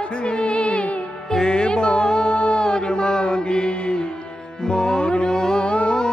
কাছে এবার মাগি, মরণ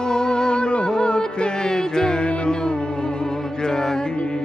হতে যেন জাগি।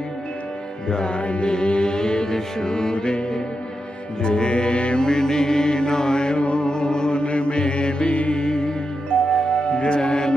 গানের সুরে যেমনি নয়ন মেলি, যেন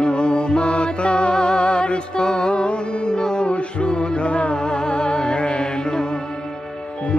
মাতার স্তন্য সুধা হেন।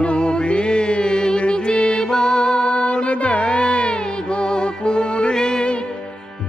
নবী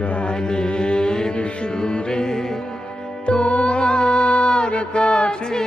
গানের সুরে তোমার কাছে